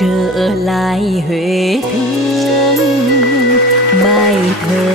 trở lại huệ thương. Bài thơ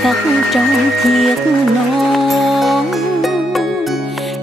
khắc trong chiếc nón.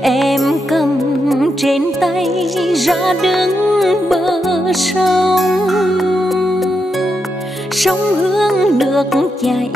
Em cầm trên tay ra đứng bờ sông. Sông hương nước chảy,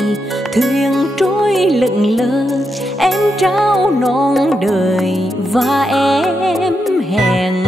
thuyền trôi lững lờ. Em trao non đời và em hẹn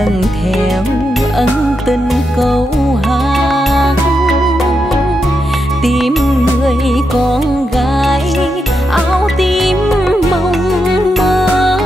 lần theo ân tình câu hát tìm người con gái, áo tím mong mơ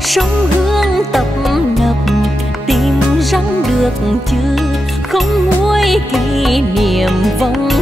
sóng hương tập nập tìm rắn được chưa không nguôi kỷ niệm vong.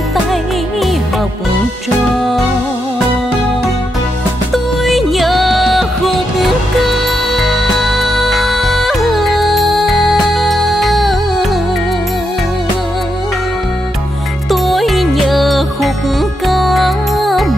Khúc ca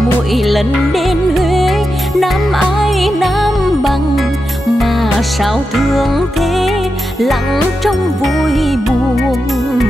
mỗi lần đến huế, nam ai nam bằng mà sao thương thế? Lặng trong vui buồn,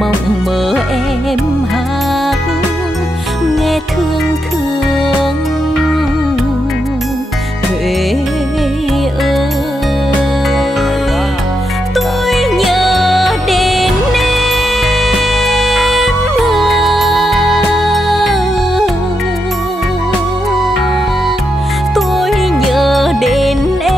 mộng mơ em hát nghe thương thương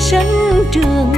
sân trường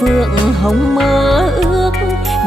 phượng hồng mơ ước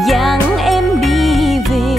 dáng em đi về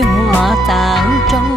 hòa táng trong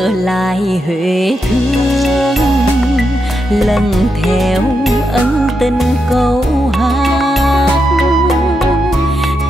trở lại huệ thương, lần theo ân tình câu hát.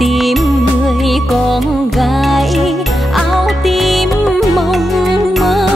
Tìm người con gái, áo tím mong mơ.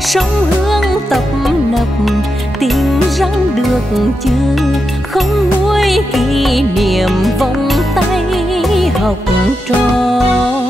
Sóng hương tập nập, tìm răng được chưa không nguôi kỷ niệm vòng tay học trò.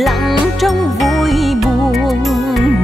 Lặng trong vui buồn,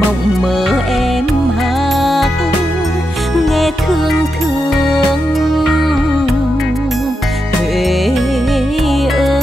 mộng mơ em hát nghe thương thương huế ơi.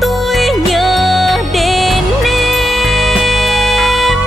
Tôi nhớ đến em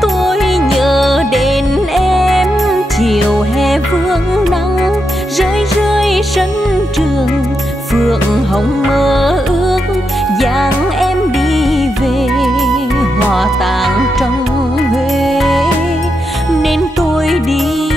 tôi nhớ đến em, chiều hè vương nắng sân trường, phượng hồng mơ ước dáng em đi về hòa tạng trong huế. Nên tôi đi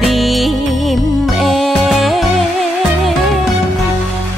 tìm em,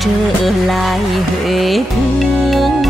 trở lại huế thương.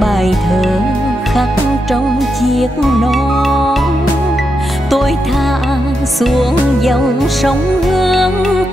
Bài thơ khắc trong chiếc nón, tôi xuống dòng sông hương.